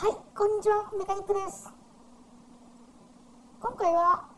はい、こんにちは、メカニックです。今回は、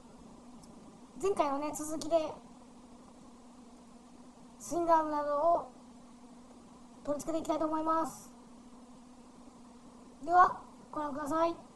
前回のね、続きで、スイングアームなどを取り付けていきたいと思います。では、ご覧ください。はい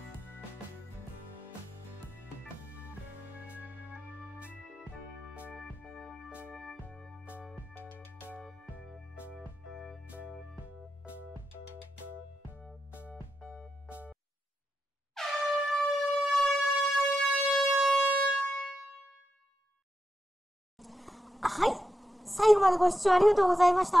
最後までご視聴ありがとうございました。い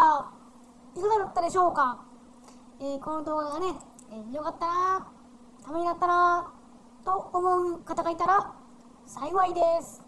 かがだったでしょうか、えー、この動画がね、えー、よかったなためになったなと思う方がいたら幸いです。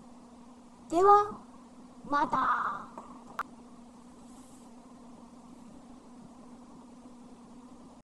ではまた。